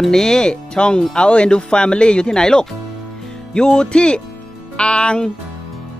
อันนี้ช่อง Our End Family อยู่ที่ไหนลูก อยู่ที่อ่าง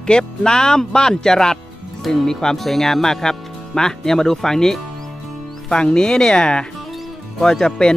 เก็บน้ำบ้านจรัด ซึ่งมีความสวยงามมากครับ มาเนี่ยมาดูฝั่งนี้ ฝั่งนี้เนี่ยก็จะเป็น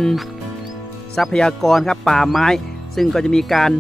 ทรัพยากรครับป่าไม้ ซึ่งก็จะมีการ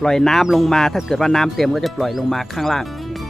ปล่อยน้ำลงมา ถ้าเกิดว่าน้ำเต็มก็จะปล่อยลงมาข้างล่าง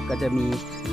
ก็จะมี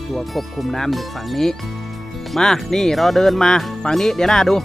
ตัวควบคุมน้ำอยู่ฝั่งนี้ มา นี่เราเดินมาฝั่งนี้เดี๋ยวหน้าดู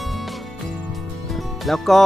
แล้วก็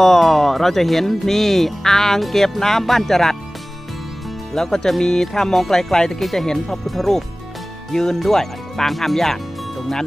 เราจะเห็นนี่อ่างเก็บน้ำบ้านจรัดแล้วก็จะมีถ้ามองไกลๆตะกี้จะเห็นพระพุทธรูปยืนด้วยปางห้ามญาติตรงนั้น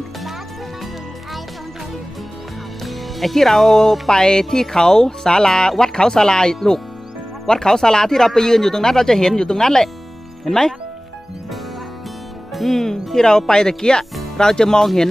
ไอ้ที่เราไปที่เขาศาลาวัดเขาศาลาลูก วัดเขาศาลาที่เราไปยืนอยู่ตรงนั้น เราจะเห็นอยู่ตรงนั้นเลยเห็นไหมอืมที่เราไปตะเกียเราจะมองเห็น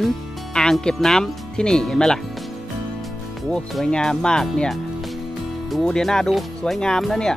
อ่างเก็บน้ำที่นี่เห็นไหมล่ะ อ้สวยงามมากเนี่ย ดูเดี๋ยวหน้าดูสวยงามนะเนี่ย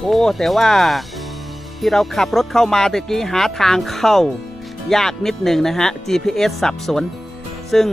โอ้แต่ว่าที่เราขับรถเข้ามาตะกี้หาทางเข้ายากนิดหนึ่งนะฮะ GPS สับสน ซึ่ง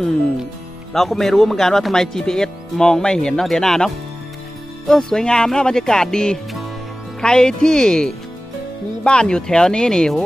เราก็ไม่รู้เหมือนกันว่าทำไม GPS มองไม่เห็นเนาะเดี๋ยวหน้าเนาะเออสวยงามนะบรรยากาศดี ใครที่มีบ้านอยู่แถวนี้นี่โห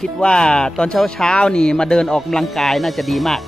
คิดว่าตอนเช้าเช้านี่มาเดินออกกำลังกายน่าจะดีมาก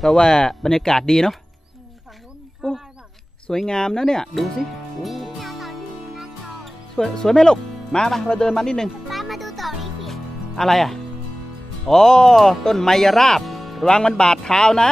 เพราะว่าบรรยากาศดีเนาะฝั่งนู้นโอ้เข้าได้ฝั่งสวยงามนะเนี่ย ดูสิโอ้สวยสวยไหมลูกมามาเราเดินมานิดนึงป้ามาดูต่อนี่สิอะไรอะอ๋อต้นไมยราบระวังมันบาดเท้านะ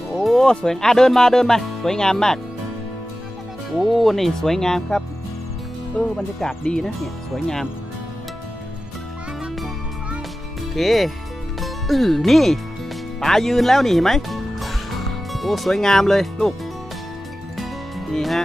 โอ้สวยอะเดินมาเดินมา สวยงามมากโอ้นี่สวยงามครับเออบรรยากาศดีนะเนี่ยสวยงามโอเคอือนี่ ปลายืนแล้วนี่เห็นไหมโอ้สวยงามเลยลูก นี่ฮะ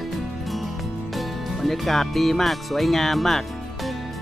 บรรยากาศดีมากสวยงามมาก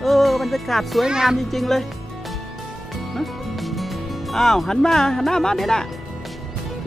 เออบรรยากาศสวยงามจริง ๆ เลยอ้าวหันมาหันหน้ามาเนี่ยนะ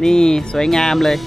นี่สวยงามเลย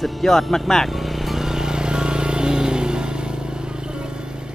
สุดยอดมากๆนี่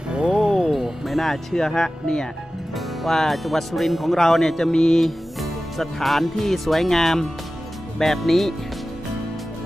โอ้ไม่น่าเชื่อฮะเนี่ยว่าจังหวัดสุรินทร์ของเราเนี่ยจะมี สถานที่สวยงามแบบนี้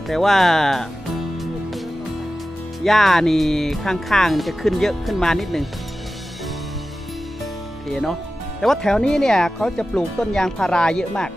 แต่ว่าหญ้านี่ข้างๆจะขึ้นเยอะขึ้นมานิดหนึ่งโอเคเนาะแต่ว่าแถวนี้เนี่ยเขาจะปลูกต้นยางพาราเยอะมาก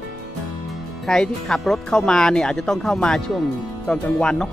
ใครที่ขับรถเข้ามาเนี่ยอาจจะต้องเข้ามาช่วงตอนกลางวันเนาะ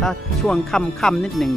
ถ้าช่วงค่ำๆนิดหนึ่ง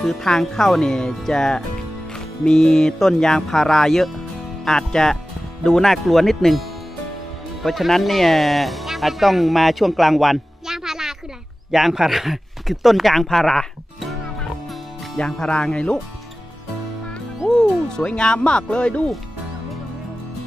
คือทางเข้าเนี่ยจะมีต้นยางพาราเยอะ อาจจะดูน่ากลัวนิดหนึ่ง เพราะฉะนั้นเนี่ยอาจต้องมาช่วงกลางวัน ยางพาราคืออะไร ยางพารา คือต้นยางพารา ยางพาราไงลูกอู้สวยงามมากเลยดู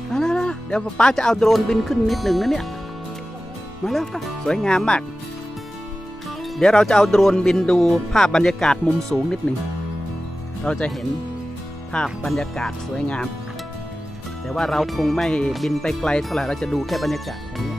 มาแล้วๆเดี๋ยวป้าจะเอาโดรนบินขึ้นนิดหนึ่งนะเนี่ย มาแล้วครับสวยงามมาก เดี๋ยวเราจะเอาโดรนบินดูภาพบรรยากาศมุมสูงนิดหนึ่ง เราจะเห็นภาพบรรยากาศสวยงาม แต่ว่าเราคงไม่บินไปไกลเท่าไหร่เราจะดูแค่บรรยากาศอย่างนี้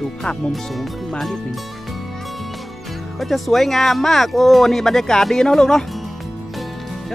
ดูภาพมุมสูงขึ้นมานิดหนึ่งก็จะสวยงามมากโอ้นี่บรรยากาศดีเนาะลูกเนาะ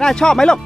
น่าชอบไหมลูก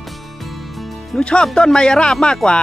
หนูชอบต้นไมราบมากกว่า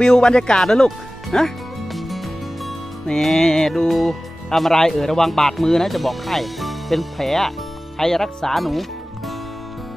วิวบรรยากาศนะลูกนะนี่ดูทำอะไรเออระวังบาดมือนะ จะบอกให้เป็นแผลใครรักษาหนู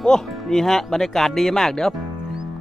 โอ้นี่ฮะบรรยากาศดีมากเดี๋ยว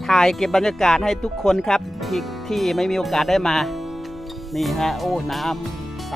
ถ่ายเก็บบรรยากาศให้ทุกคนครับ ที่ที่ไม่มีโอกาสได้มา นี่ฮะโอ้น้ำใส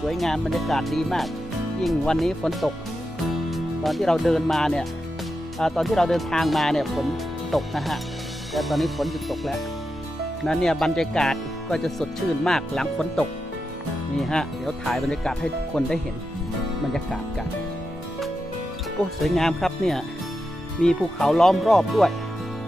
สวยงามบรรยากาศดีมาก ยิ่งวันนี้ฝนตก ตอนที่เราเดินมาเนี่ยอตอนที่เราเดินทางมาเนี่ยฝนตกนะฮะแต่ตอนนี้ฝนหยุดตกแล้วนั้นเนี่ยบรรยากาศก็จะสดชื่นมากหลังฝนตกนี่ฮะเดี๋ยวถ่ายบรรยากาศให้ทุกคนได้เห็นบรรยากาศกันโอ้สวยงามครับเนี่ยมีภูเขาล้อมรอบด้วย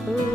เออ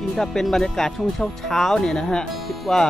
ยิ่งถ้าเป็นบรรยากาศช่วงเช้าๆเนี่ยนะฮะคิดว่า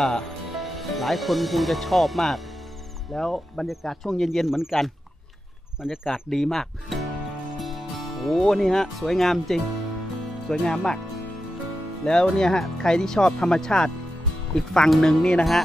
หลายคนคงจะชอบมาก แล้วบรรยากาศช่วงเย็นๆเหมือนกัน บรรยากาศดีมากโอ้นี่ฮะสวยงามจริงสวยงามมาก แล้วเนี่ยฮะใครที่ชอบธรรมชาติอีกฝั่งหนึ่งนี่นะฮะ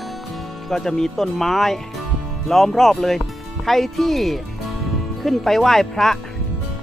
ก็จะมีต้นไม้ล้อมรอบเลย ใครที่ขึ้นไปไหว้พระ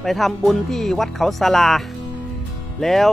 ไปทำบุญที่วัดเขาศาลา แล้ว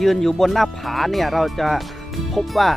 ยืนอยู่บนหน้าผาเนี่ยเราจะพบว่า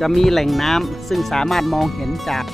จะมีแหล่งน้ำซึ่งสามารถมองเห็นจาก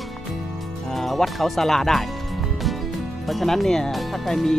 วัดเขาสาราได้ เพราะฉะนั้นเนี่ยถ้าใครมี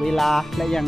เวลาและยัง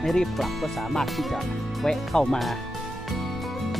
ไม่รีบกลับก็สามารถที่จะแวะเข้ามา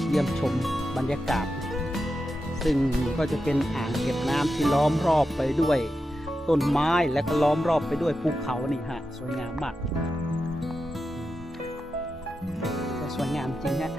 เยี่ยมชมบรรยากาศ ซึ่งก็จะเป็นอ่างเก็บน้ำที่ล้อมรอบไปด้วยต้นไม้และก็ล้อมรอบไปด้วยภูเขานี่ฮะ สวยงามมาก สวยงามจริงฮะ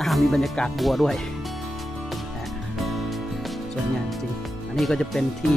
อ่ามีบรรยากาศบัวด้วยสวยงามจริง อันนี้ก็จะเป็นที่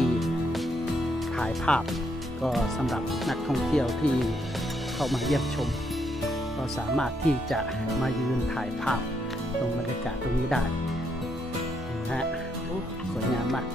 ถ่ายภาพก็สำหรับนักท่องเที่ยวที่เข้ามาเยี่ยมชม ก็สามารถที่จะมายืนถ่ายภาพตรงบรรยากาศตรงนี้ได้นะฮะสวยงามมาก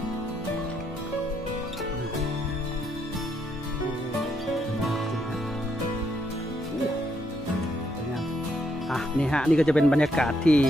อะนี่ฮะนี่ก็จะเป็นบรรยากาศที่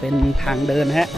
เป็นทางเดินฮะ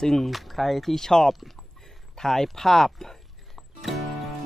ซึ่งใครที่ชอบถ่ายภาพ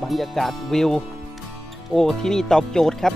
บรรยากาศวิว โอ้ที่นี่ตอบโจทย์ครับ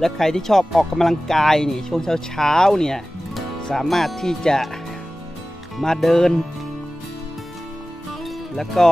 และใครที่ชอบออกกำลังกายนี่ช่วงเช้าๆเนี่ยสามารถที่จะมาเดิน แล้วก็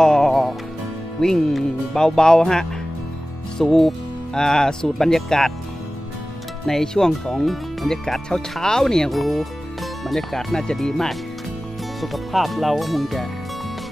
วิ่งเบาๆฮะ สูบสูดบรรยากาศ ในช่วงของบรรยากาศเช้าๆเนี่ยโอ้บรรยากาศน่าจะดีมาก สุขภาพเราคงจะ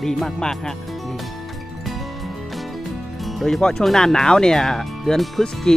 ดีมากๆฮะโดยเฉพาะช่วงหน้าหนาวเนี่ยเดือนพฤศจิ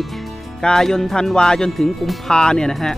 กายนธันวาจนถึงกุมภาเนี่ยนะฮะ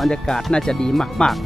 บรรยากาศน่าจะดีมากๆ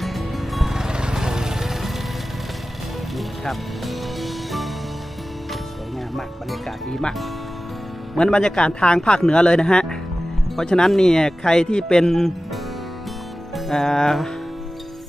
นี่ครับสวยงามมากบรรยากาศดีมาก เหมือนบรรยากาศทางภาคเหนือเลยนะฮะ ราะฉะนั้นเนี่ยใครที่เป็น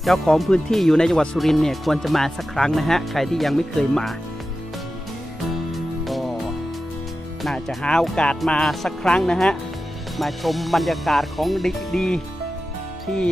เจ้าของพื้นที่อยู่ในจังหวัดสุรินทร์เนี่ยควรจะมาสักครั้งนะฮะใครที่ยังไม่เคยมาก็น่าจะหาโอกาสมาสักครั้งนะฮะมาชมบรรยากาศของดีดีๆที่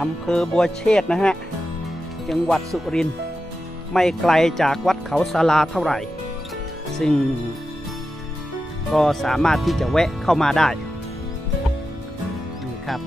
อำเภอบัวเชษนะฮะจังหวัดสุรินทร์ไม่ไกลจากวัดเขาสาลาเท่าไหร่ ซึ่ง ก็สามารถที่จะแวะเข้ามาได้นี่ครับ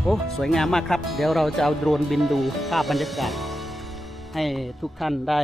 โอ้สวยงามมากครับ เดี๋ยวเราจะเอาโดรนบินดูภาพบรรยากาศ ให้ทุกท่านได้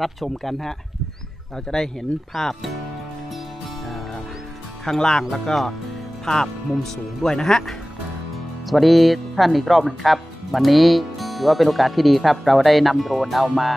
รับชมกันฮะเราจะได้เห็นภาพข้างล่างแล้วก็ภาพมุมสูงด้วยนะฮะสวัสดีทุกท่านอีกรอบหนึ่งครับ วันนี้ถือว่าเป็นโอกาสที่ดีครับ เราได้นำโดรนเอามา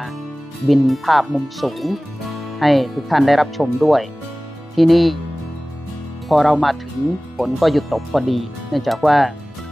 บินภาพมุมสูง ให้ทุกท่านได้รับชมด้วย ที่นี่พอเรามาถึงฝนก็หยุดตกพอดี เนื่องจากว่า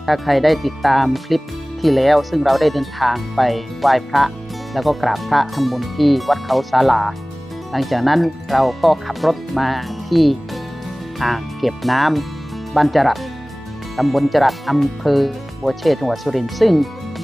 ถ้าใครได้ติดตามคลิปที่แล้ว ซึ่งเราได้เดินทางไปไหว้พระ แล้วก็กราบพระทำบุญที่วัดเขาศาลา หลังจากนั้นเราก็ขับรถมาที่อ่างเก็บน้ำบ้านจรัดตำบลจรัดอำเภอบัวเชษจังหวัดสุรินทร์ซึ่ง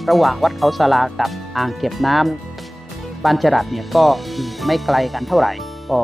ระหว่างวัดเขาศาลากับอ่างเก็บน้ำบ้านจรัดเนี่ยก็ไม่ไกลกันเท่าไหร่ก็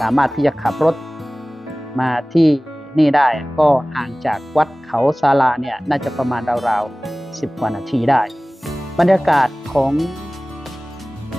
สามารถที่จะขับรถ มาที่นี่ได้ก็ห่างจากวัดเขาศาลาเนี่ยน่าจะประมาณราวๆ10กว่านาทีได้ บรรยากาศของ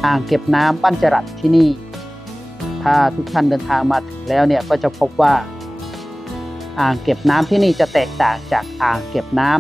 อ่างเก็บน้ำบ้านจรัดที่นี่ ถ้าทุกท่านเดินทางมาถึงแล้วเนี่ยก็จะพบว่า อ่างเก็บน้ำที่นี่จะแตกต่างจากอ่างเก็บน้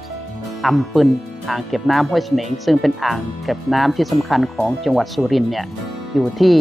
ำอำปึนอ่างเก็บน้ำห้วยเสมงซึ่งเป็นอ่างเก็บน้ำที่สำคัญของจังหวัดสุรินทร์เนี่ยอยู่ที่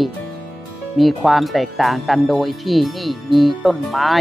มีความแตกต่างกันโดยที่นี่มีต้นไม้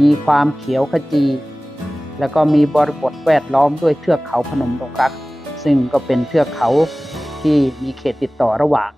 มีความเขียวขจี แล้วก็มีบริบทแวดล้อมด้วยเทือกเขาพนมดงรัก ซึ่งก็เป็นเทือกเขาที่มีเขตติดต่อระหว่าง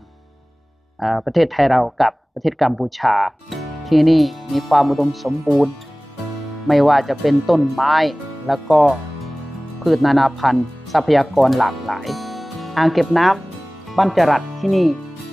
ประเทศไทยเรากับประเทศกัมพูชา ที่นี่มีความอุดมสมบูรณ์ ไม่ว่าจะเป็นต้นไม้แล้วก็พืชนานาพันธุ์ ทรัพยากรหลากหลาย อ่างเก็บน้ำบ้านจรัดที่นี่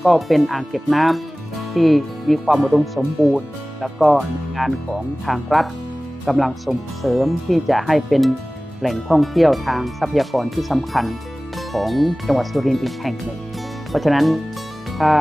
ก็เป็นอ่างเก็บน้ำที่มีความอุดมสมบูรณ์ แล้วก็หน่วยงานของทางรัฐกำลังส่งเสริมที่จะให้เป็นแหล่งท่องเที่ยวทางทรัพยากรที่สำคัญของจังหวัดสุรินทร์อีกแห่งหนึ่ง เพราะฉะนั้นถ้า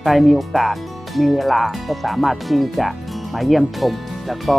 ใครมีโอกาสมีเวลาก็สามารถที่จะมาเยี่ยมชม แล้วก็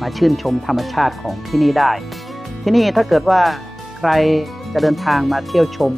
มาชื่นชมธรรมชาติของที่นี่ได้ ที่นี่ถ้าเกิดว่าใครจะเดินทางมาเที่ยวชม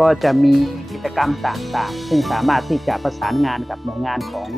ก็จะมีกิจกรรมต่างๆ ซึ่งสามารถที่จะประสานงานกับหน่วยงานของ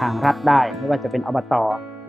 ทางรัฐได้ ไม่ว่าจะเป็นอบต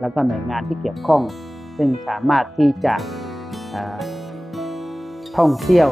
แล้วก็หน่วยงานที่เกี่ยวข้อง ซึ่งสามารถที่จะท่องเที่ยว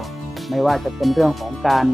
ไม่ว่าจะเป็นเรื่องของการ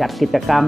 จัดกิจกรรม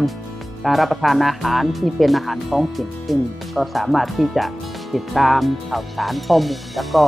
การรับประทานอาหารที่เป็นอาหารท้องถิ่น ซึ่งก็สามารถที่จะติดตามข่าวสารข้อมูล แล้วก็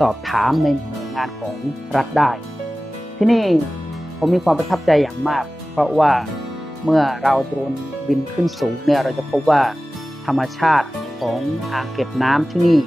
สอบถามในหน่วยงานของรัฐได้ ที่นี่ ผมมีความประทับใจอย่างมาก เพราะว่าเมื่อเราโดรนบินขึ้นสูงเนี่ยเราจะพบว่าธรรมชาติของอ่างเก็บน้ำที่นี่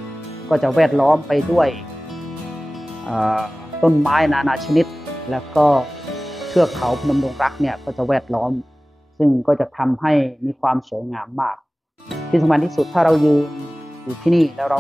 ก็จะแวดล้อมไปด้วยต้นไม้นานาชนิด แล้วก็เทือกเขาพนมดงรักเนี่ยก็จะแวดล้อม ซึ่งก็จะทำให้มีความสวยงามมาก ที่สำคัญที่สุดถ้าเรายืนอยู่ที่นี่แล้วเรา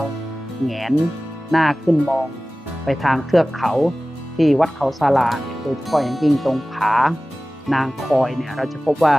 แงนหน้าขึ้นมองไปทางเทือกเขา ที่วัดเขาศาลาโดยเฉพาะอย่างยิ่งตรงผานางคอยเนี่ยเราจะพบว่า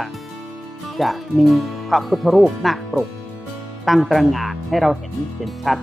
จะมีพระพุทธรูปนาคปรกตั้งตระหง่านให้เราเห็นเห็นชัด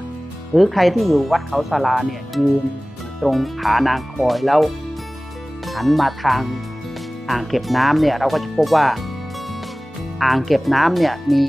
หรือใครที่อยู่วัดเขาศาลาเนี่ยยืนตรงผานางคอยแล้วหันมาทางอ่างเก็บน้ำเนี่ยเราก็จะพบว่าอ่างเก็บน้ำเนี่ยมี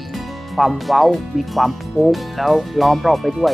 ความเว้า มีความโค้งแล้วล้อมรอบไปด้วย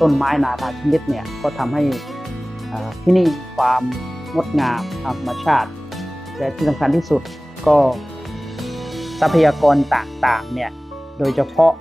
ต้นไม้นานาชนิดเนี่ยก็ทำให้ ที่นี่ความงดงามธรรมชาติ และที่สำคัญที่สุดก็ทรัพยากรต่างๆเนี่ยโดยเฉพาะ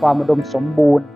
ความอุดมสมบูรณ์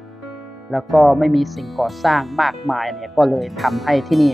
แล้วก็ไม่มีสิ่งก่อสร้างมากมายเนี่ยก็เลยทำให้ที่นี่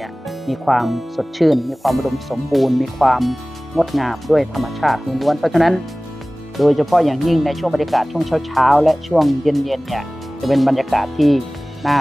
มีความสดชื่น มีความอุดมสมบูรณ์ มีความงดงามด้วยธรรมชาติล้วนๆเพราะฉะนั้น โดยเฉพาะอย่างยิ่งในช่วงบรรยากาศช่วงเช้าๆ และช่วงเย็นๆเนี่ยจะเป็นบรรยากาศที่น่า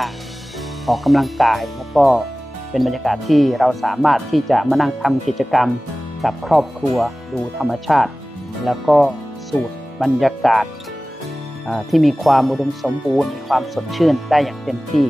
ออกกำลังกายแล้วก็ เป็นบรรยากาศที่เราสามารถที่จะมานั่งทำกิจกรรมกับครอบครัวดูธรรมชาติ แล้วก็สูดบรรยากาศที่มีความอุดมสมบูรณ์ มีความสดชื่นได้อย่างเต็มที่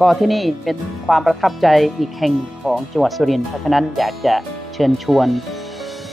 ก็ที่นี่เป็นความประทับใจอีกแห่งหนึ่งของจังหวัดสุรินทร์เพราะฉะนั้นอยากจะเชิญชวน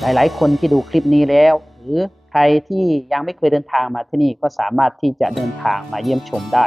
หลาย ๆ คนที่ดูคลิปนี้แล้ว หรือใครที่ยังไม่เคยเดินทางมาที่นี่ก็สามารถที่จะเดินทางมาเยี่ยมชมได้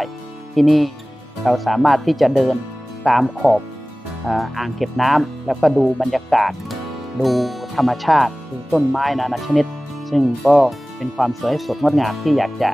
ที่นี่เราสามารถที่จะเดินตามขอบ อ่างเก็บน้ำแล้วก็ดูบรรยากาศ ดูธรรมชาติ ดูต้นไม้นานาชนิด ซึ่งก็เป็นความสวยสดงดงามที่อยากจะ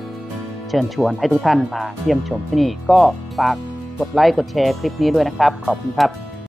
เชิญชวนให้ทุกท่านมาเยี่ยมชมที่นี่ก็ฝากกดไลค์กดแชร์คลิปนี้ด้วยนะครับ ขอบคุณครับ